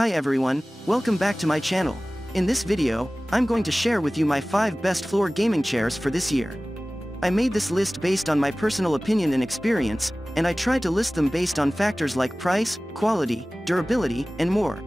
Hi everyone, welcome back to my channel. In this video, I'm going to share with you my 5 best floor gaming chairs for this year. I made this list based on my personal opinion and experience, and I tried to list them based on factors like price, quality, durability, and more.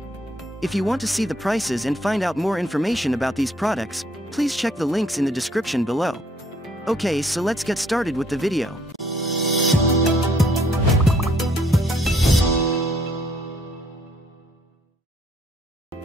If you want to see the prices and find out more information about these products, please check the links in the description below. Okay so let's get started with the video.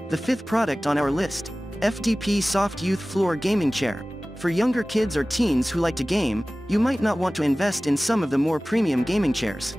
The fifth product on our list, FDP Soft Youth Floor Gaming Chair. For younger kids or teens who like to game, you might not want to invest in some of the more premium gaming chairs.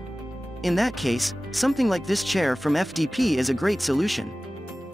In that case, something like this chair from FDP is a great solution.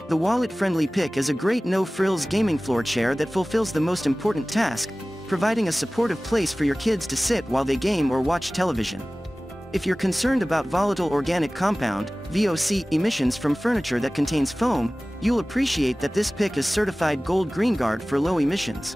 The wallet-friendly pick is a great no-frills gaming floor chair that fulfills the most important task, providing a supportive place for your kids to sit while they game or watch television. If you're concerned about volatile organic compound, VOC, emissions from furniture that contains foam, you'll appreciate that this pick is certified Gold Green Guard for low emissions.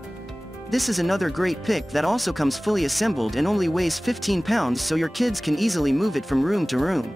This is another great pick that also comes fully assembled and only weighs 15 pounds so your kids can easily move it from room to room.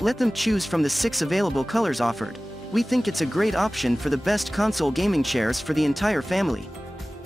Let them choose from the six available colors offered. We think it's a great option for the best console gaming chairs for the entire family.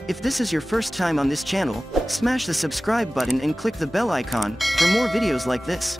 If this is your first time on this channel, smash the subscribe button and click the bell icon, for more videos like this.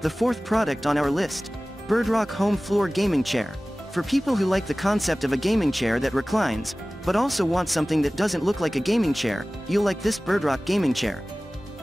The fourth product on our list, Birdrock Home Floor Gaming Chair. For people who like the concept of a gaming chair that reclines, but also want something that doesn't look like a gaming chair, you'll like this Birdrock gaming chair.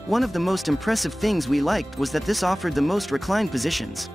One of the most impressive things we liked was that this offered the most reclined positions.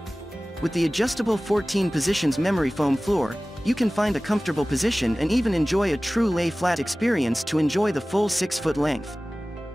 With the adjustable 14 positions memory foam floor, you can find a comfortable position and even enjoy a true lay-flat experience to enjoy the full 6-foot length.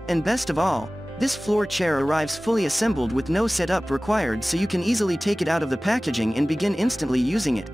And best of all, this floor chair arrives fully assembled with no setup required so you can easily take it out of the packaging and begin instantly using it.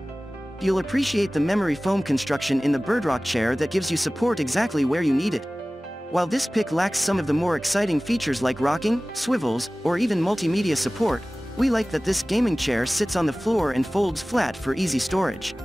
You'll appreciate the memory foam construction in the Birdrock chair that gives you support exactly where you need it. While this pick lacks some of the more exciting features like rocking, swivels, or even multimedia support, we like that this gaming chair sits on the floor and folds flat for easy storage.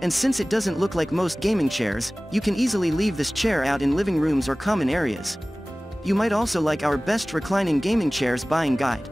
And since it doesn't look like most gaming chairs, you can easily leave this chair out in living rooms or common areas. You might also like our best reclining gaming chairs buying guide.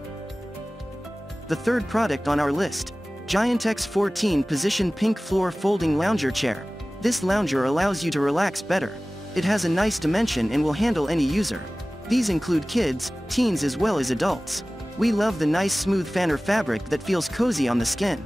The third product on our list, Giantex 14 Position Pink Floor Folding Lounger Chair. This lounger allows you to relax better. It has a nice dimension and will handle any user. These include kids, teens as well as adults. We love the nice smooth flannel fabric that feels cozy on the skin.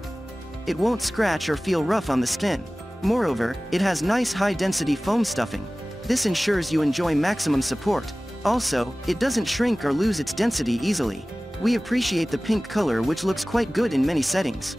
It won't scratch or feel rough on the skin. Moreover, it has nice high-density foam stuffing. This ensures you enjoy maximum support. Also, it doesn't shrink or lose its density easily. We appreciate the pink color which looks quite good in many settings.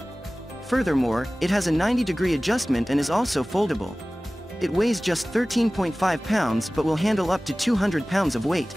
Furthermore, it has a 90-degree adjustment and is also foldable. It weighs just 13.5 pounds but will handle up to 200 pounds of weight.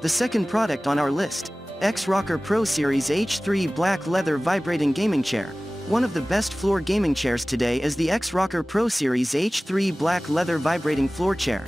The second product on our list, X-Rocker Pro Series H3 Black Leather Vibrating Gaming Chair. One of the best floor gaming chairs today is the X-Rocker Pro Series H3 Black Leather Vibrating Floor Chair.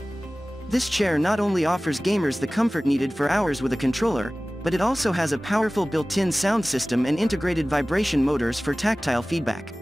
This chair not only offers gamers the comfort needed for hours with a controller, but it also has a powerful built-in sound system and integrated vibration motors for tactile feedback.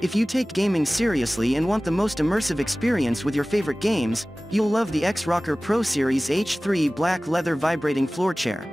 If you take gaming seriously and want the most immersive experience with your favorite games, you'll love the X-Rocker Pro Series H3 Black Leather Vibrating Floor Chair.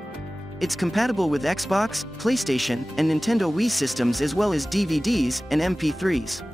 It's compatible with Xbox, PlayStation, and Nintendo Wii systems as well as DVDs and MP3s.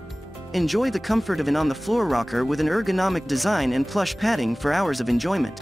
Enjoy the comfort of an on-the-floor rocker with an ergonomic design and plush padding for hours of enjoyment.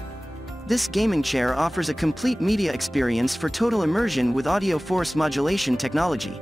This gaming chair offers a complete media experience for total immersion with audio force modulation technology.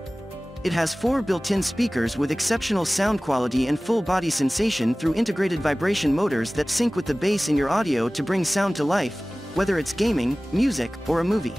It has four built-in speakers with exceptional sound quality and full body sensation through integrated vibration motors that sync with the bass in your audio to bring sound to life, whether it's gaming, music, or a movie.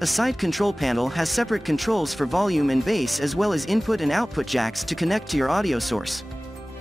A side control panel has separate controls for volume and bass as well as input and output jacks to connect to your audio source.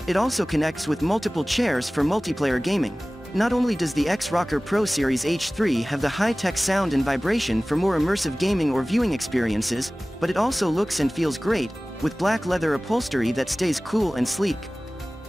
It also connects with multiple chairs for multiplayer gaming. Not only does the X-Rocker Pro Series H3 have the high-tech sound and vibration for more immersive gaming or viewing experiences, but it also looks and feels great, with black leather upholstery that stays cool and sleek.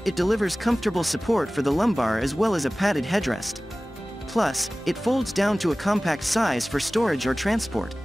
It delivers comfortable support for the lumbar as well as a padded headrest. Plus, it folds down to a compact size for storage or transport.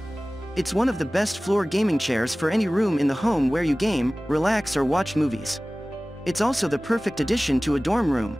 It's one of the best floor gaming chairs for any room in the home where you game, relax or watch movies. It's also the perfect addition to a dorm room.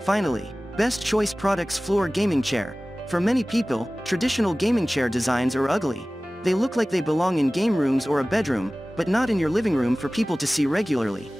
Finally, Best Choice Products Floor Gaming Chair. For many people, traditional gaming chair designs are ugly. They look like they belong in game rooms or a bedroom, but not in your living room for people to see regularly.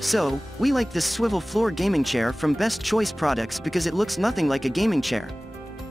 So, we like this swivel floor gaming chair from Best Choice Products because it looks nothing like a gaming chair.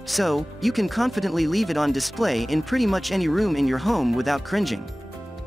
So, you can confidently leave it on display in pretty much any room in your home without cringing.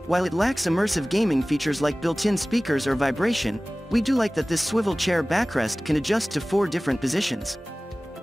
While it lacks immersive gaming features like built-in speakers or vibration, we do like that this swivel chair backrest can adjust to four different positions.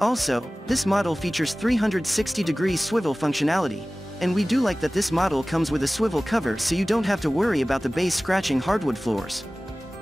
Also, this model features 360-degree swivel functionality, and we do like that this model comes with a swivel cover so you don't have to worry about the base scratching hardwood floors.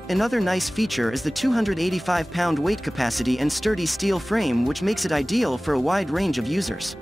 Another nice feature is the 285-pound weight capacity and sturdy steel frame which makes it ideal for a wide range of users.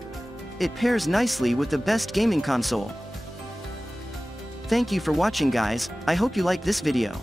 It pairs nicely with the best gaming console. Thank you for watching guys, I hope you liked this video.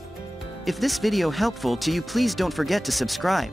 If this video helpful to you please don't forget to subscribe.